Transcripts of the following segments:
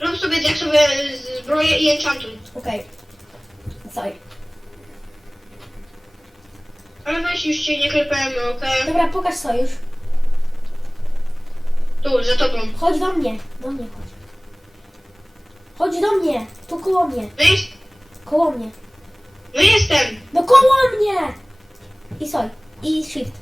Rób sobie jak sobie zbroję i enchantuj. Okej. Sorry. Ale weź już cię nie klepemy, okej? Dobra, pokaż sojusz. Tu, za tobą. Chodź do mnie. Do mnie chodź. Chodź do mnie. Tu koło mnie. No jest, Koło mnie. no jestem. No koło mnie! I soj. I shift.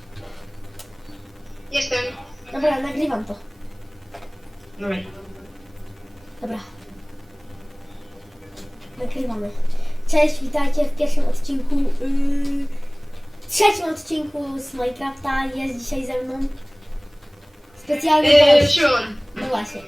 Jestem. Dobra, nagrywam to. Dobra. Dobra. Nagrywamy. Cześć, witajcie w pierwszym odcinku. Yy, trzecim odcinku z Minecrafta. Jest dzisiaj ze mną specjalny Yy, gość. Szymon. No właśnie.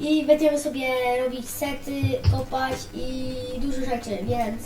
I będziemy sobie robić sety, kopać i dużo rzeczy, więc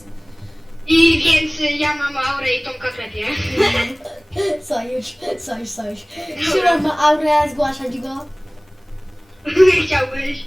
I więc y, ja mam aurę i Tomka klepie. sojusz, sojusz, sojusz. Szymon ma aurę, zgłaszać go. Chciałbyś.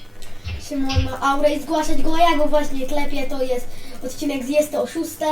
Szymon ma aurę i zgłaszać go, a ja go właśnie klepię, to jest odcinek z Jest to o szóste.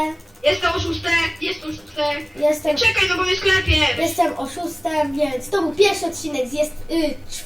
Jest to oszuste, jest to oszuste. Jestem, Czekaj, no bo mnie sklepie. jestem oszustem, więc to był pierwszy odcinek z Jest... Y, cz,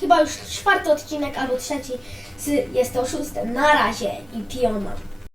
chyba już czwarty odcinek albo trzeci z Jest to oszustem. Na razie i piona.